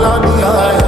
la nihayet